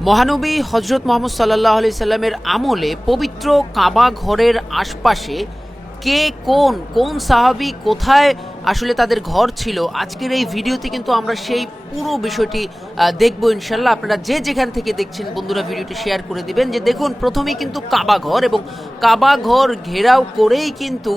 মহানবী হজরত মোহাম্মদ সাল্লাহ আলি সাল্লামের আমলে পবিত্র কাবা ঘরের আশপাশে কে কোন কোন সাহাবি কোথায় আসলে তাদের ঘর ছিল, আজকের এই ভিডিওতে কিন্তু আমরা সেই পুরো বিষয়টি দেখব ইনশাল্লাহ। আপনারা যে যেখান থেকে দেখছেন, বন্ধুরা, ভিডিওটি শেয়ার করে দিবেন যে দেখুন, প্রথমেই কিন্তু কাবা ঘর এবং কাবা ঘর ঘেরাও করেই কিন্তু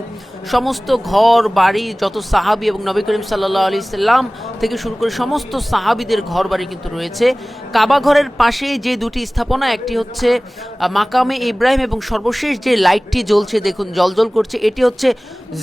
সমস্ত ঘর, বাড়ি, যত সাহাবি এবং নবী করিম সাল্লাহ আলি সাল্লাম থেকে শুরু করে সমস্ত সাহাবিদের ঘর বাড়ি কিন্তু রয়েছে। কাবা ঘরের পাশে যে দুটি স্থাপনা, একটি হচ্ছে মাকামে ইব্রাহিম এবং সর্বশেষ যে লাইটটি জ্বলছে, দেখুন জলজল করছে, এটি হচ্ছে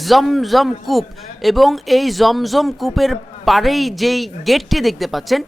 জমজম কূপ এবং এই জমজম কূপের পাড়েই যেই গেটটি দেখতে পাচ্ছেন,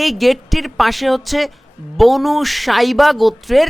এই গেটটির পাশে হচ্ছে বনু সাইবা গোত্রের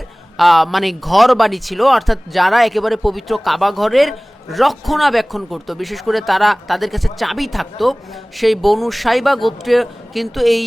মানে ঘর বাড়ি ছিল। অর্থাৎ যারা একেবারে পবিত্র কাবা ঘরের রক্ষণাবেক্ষণ করতো, বিশেষ করে তারা তাদের কাছে চাবি থাকতো, সেই বনু সাইবা গোত্রে কিন্তু এই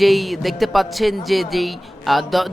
যেই দেখতে পাচ্ছেন যে যেই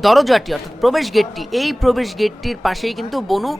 দরজাটি, অর্থাৎ প্রবেশ গেটটি এই প্রবেশ গেটটির পাশেই কিন্তু বনু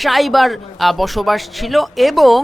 সাইবার বসবাস ছিল এবং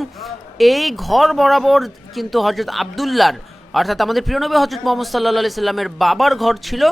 এই ঘর বরাবর কিন্তু হজরত আবদুল্লার, অর্থাৎ আমাদের প্রিয়নবী হজরত মোহাম্মদ সাল্লা সাল্লামের বাবার ঘর ছিল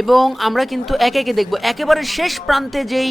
এবং আমরা কিন্তু একে একে দেখব। একেবারে শেষ প্রান্তে যেই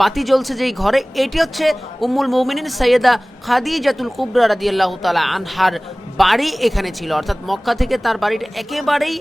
বাতি জ্বলছে যেই ঘরে, এটি হচ্ছে উম্মুল মৌমিনিন সৈয়দা খাদিজাতুল কুবরা রাদিয়াল্লাহ তালা আনহার বাড়ি এখানে ছিল। অর্থাৎ মক্কা থেকে তার বাড়িটা একেবারেই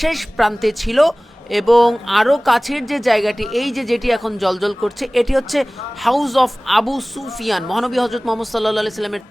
শেষ প্রান্তে ছিল। এবং আরও কাছের যে জায়গাটি, এই যে যেটি এখন জলজল করছে, এটি হচ্ছে হাউস অফ আবু সুফিয়ান মহানবী হজরত মোহাম্মদ সাল্লাহ সাল্লামের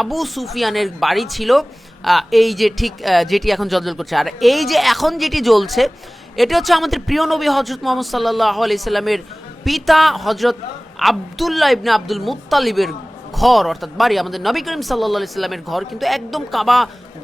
আবু সুফিয়ানের বাড়ি ছিল এই যে ঠিক যেটি এখন জলজল করছে। আর এই যে এখন যেটি জ্বলছে, এটি হচ্ছে আমাদের প্রিয় নবী হজরত মোহাম্মদ সাল্লাহ আলি সাল্লামের পিতা হজরত আবদুল্লাহ ইবনে আব্দুল মুত্তালিবের ঘর, অর্থাৎ বাড়ি, আমাদের নবী করিম সাল্লা সাল্লামের ঘর, কিন্তু একদম কাবা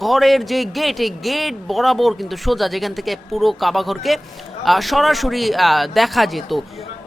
ঘরের যে গেট এই গেট বরাবর কিন্তু সোজা যেখান থেকে পুরো কাবা ঘরকে সরাসরি দেখা যেত।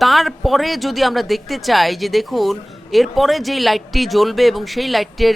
তারপরে যদি আমরা দেখতে চাই যে দেখুন, এরপরে যেই লাইটটি জ্বলবে এবং সেই লাইটের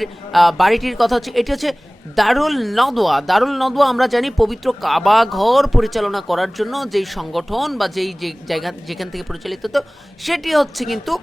বাড়িটির কথা হচ্ছে, এটি হচ্ছে দারুল নদোয়া দারুল নদোয়া আমরা জানি পবিত্র কাবা ঘর পরিচালনা করার জন্য যেই সংগঠন বা যেই যে জায়গা যেখান থেকে পরিচালিত হতো সেটি হচ্ছে কিন্তু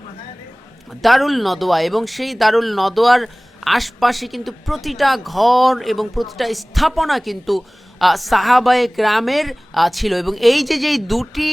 দারুল নদোয়া এবং সেই দারুল নদোয়ার আশপাশে কিন্তু প্রতিটা ঘর এবং প্রতিটা স্থাপনা কিন্তু সাহাবায়ে গ্রামের ছিল এবং এই যে যেই দুটি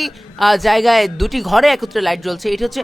জায়গায় দুটি ঘরে একত্রে লাইট জ্বলছে, এটি হচ্ছে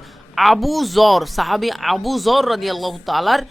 আবু জর, সাহাবি আবু জর রাদি আল্লাহ তালার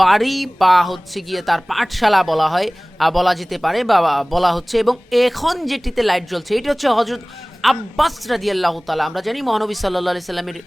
বাড়ি বা হচ্ছে গিয়ে তার পাঠশালা বলা হয় বলা যেতে পারে বা বলা হচ্ছে এবং এখন যেটিতে লাইট জ্বলছে, এটি হচ্ছে হজরত আব্বাস রাদি আল্লাহ তালা আমরা জানি মহানবী সাল্লাহ সাল্লামের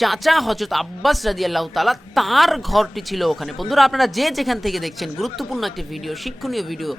চাচা হজরত আব্বাস রাদি আল্লাহ তালা তার ঘরটি ছিল ওখানে। বন্ধুরা, আপনারা যে যেখান থেকে দেখছেন, গুরুত্বপূর্ণ একটি ভিডিও, শিক্ষণীয় ভিডিও,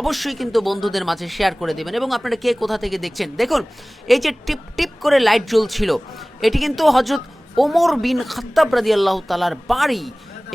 অবশ্যই কিন্তু বন্ধুদের মাঝে শেয়ার করে দেবেন এবং আপনারা কে কোথা থেকে দেখছেন, দেখুন, এই যে টিপ টিপ করে লাইট জ্বলছিল, এটি কিন্তু হজরত ওমর বিন খাত্তাব রাদি আল্লাহ তালার বাড়ি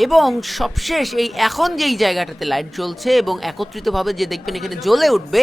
এবং সবশেষ এই এখন যেই জায়গাটাতে লাইট জ্বলছে এবং একত্রিতভাবে যে দেখবেন এখানে জ্বলে উঠবে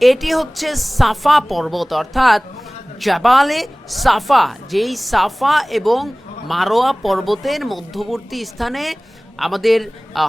এটি হচ্ছে সাফা পর্বত, অর্থাৎ জাবালে সাফা, যেই সাফা এবং মারোয়া পর্বতের মধ্যবর্তী স্থানে আমাদের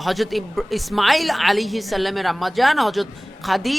হজরত ইসমাইল আলী সাল্লামের আম্মাজান হজরত খাদি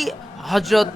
হজরত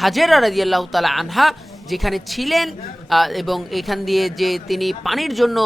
হাজেরা রাজিয়াল্লাহ তালা আনহা যেখানে ছিলেন এবং এখান দিয়ে যে তিনি পানির জন্য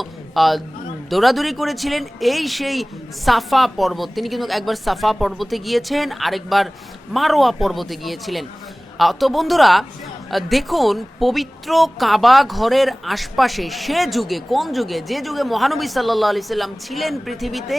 দৌড়াদৌড়ি করেছিলেন এই সেই সাফা পর্বত। তিনি কিন্তু একবার সাফা পর্বতে গিয়েছেন, আরেকবার মারোয়া পর্বতে গিয়েছিলেন। তো বন্ধুরা দেখুন, পবিত্র কাবা ঘরের আশপাশে, সে যুগে, কোন যুগে? যে যুগে মহানবী সাল্লাহ আলি সাল্লাম ছিলেন পৃথিবীতে,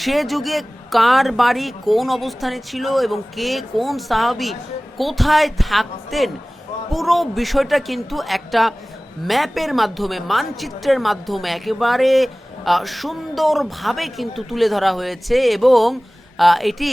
সে যুগে কার বাড়ি কোন অবস্থানে ছিল এবং কে কোন সাহাবি কোথায় থাকতেন, পুরো বিষয়টা কিন্তু একটা ম্যাপের মাধ্যমে, মানচিত্রের মাধ্যমে, একেবারে সুন্দরভাবে কিন্তু তুলে ধরা হয়েছে এবং এটি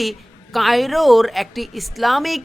কায়রোর একটি ইসলামিক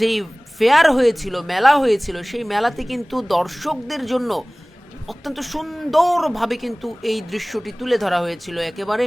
যেই ফেয়ার হয়েছিল, মেলা হয়েছিল, সেই মেলাতে কিন্তু দর্শকদের জন্য অত্যন্ত সুন্দরভাবে কিন্তু এই দৃশ্যটি তুলে ধরা হয়েছিল। একেবারে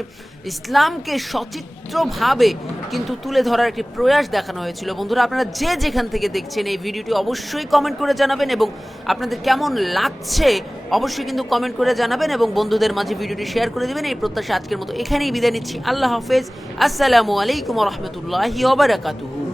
ইসলামকে সচিত্রভাবে কিন্তু তুলে ধরার একটি প্রয়াস দেখানো হয়েছিল। বন্ধুরা, আপনারা যে যেখান থেকে দেখছেন এই ভিডিওটি অবশ্যই কমেন্ট করে জানাবেন এবং আপনাদের কেমন লাগছে অবশ্যই কিন্তু কমেন্ট করে জানাবেন এবং বন্ধুদের মাঝে ভিডিওটি শেয়ার করে দেবেন। এই প্রত্যাশা আজকের মতো এখানেই বিদায় নিচ্ছি। আল্লাহ হাফেজ। আসসালামু আলাইকুম রহমতুল্লাহি ওবরাকাতুহু